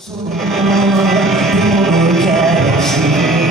そのままでもどかしい